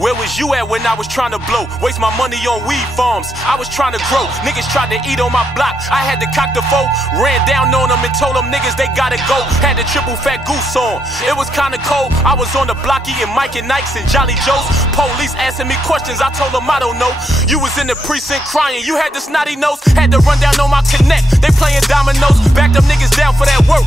Where was you at when I was trying to blow? Waste my money on weed farms. I was trying to grow. Niggas tried to eat on my block. I had to cock the foe. Ran down on them and told them niggas they gotta go. Had the triple fat goose on. It was kinda cold. I was on the block eating Mike and Ikes and Jolly Joes. Police asking me questions. I told them I don't know. You was in the precinct crying. You had the snotty nose. Had to run down on my connect. They playing dominoes. Backed them niggas down for that work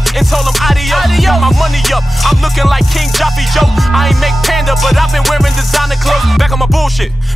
and told them adios. Got my money up. I'm looking like King Joffy Joe.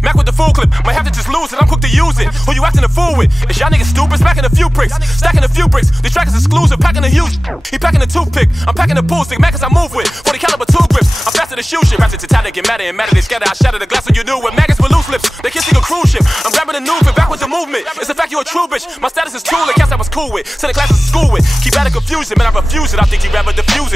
Mac with the full clip. Might have to just lose it. I'm quick to use it. Who you acting a fool with? Is y'all niggas stupid? Smacking a few bricks. Stacking a few bricks. This track is exclusive. Packing a huge. He packing a toothpick. I'm packing a bull stick. Mac as I move with. 40 caliber two grips. I'm faster than shoe shit. Ratchet to tatted, get madder and madder. They scatter. I shatter the glass on you knew with maggots with loose lips. They kissing a cruise ship. I'm grabbing the news and back with the movement. It's the fact you a true bitch. My status is true. Like cats I was cool with. The classes to school with. Keep out of confusion. Man, I refuse it. I think you rather diffuse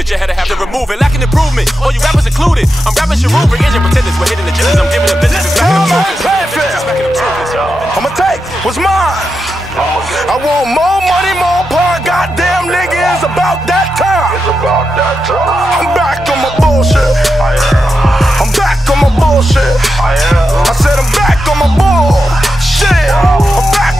it. You had to have to remove it. Lacking improvement. All you rappers included. I'm rapping cherubic. Engine pretenders. We're hitting the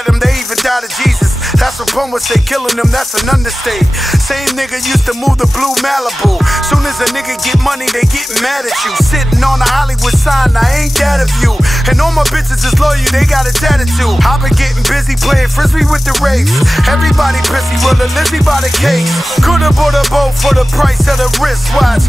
Platinum, they even died of Jesus. That's what poets say, killing them, that's an understate. Same nigga used to move the blue Malibu. Soon as a nigga get money, they get mad at you. Sitting on a Hollywood sign, I ain't that of you. And all my bitches is loyal, they got a tattoo. I've been getting busy playing frisbee with the race. Everybody pissy, with a Lizzie by the case. Could've bought a boat for the price of the wristwatch.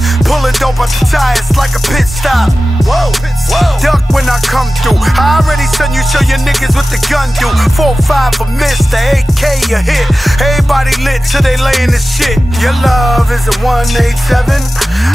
Pulling dope out the tires like a pit stop. Whoa, whoa. Duck when I come through. I already sent you show your niggas what the gun do. 4-5 for Mr. AK a hit. Everybody lit till they layin' this shit. Your love is a 187.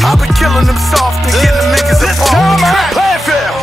I've been killing them soft and getting them niggas apart. Playfield.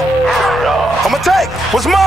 I'ma take what's mine.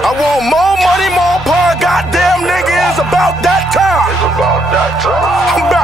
I want more money, more power. Goddamn nigga, it's about that time. I'm back on my